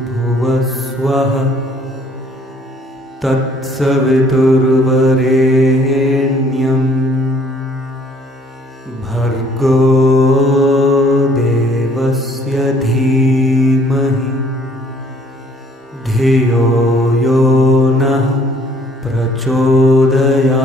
भूर्भुवस्वः तत्सवितुर्वरेण्यम् भर्गो देवस्य धीमहि धियो यो नः प्रचोदया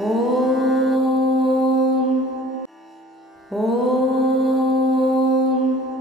ॐ ॐ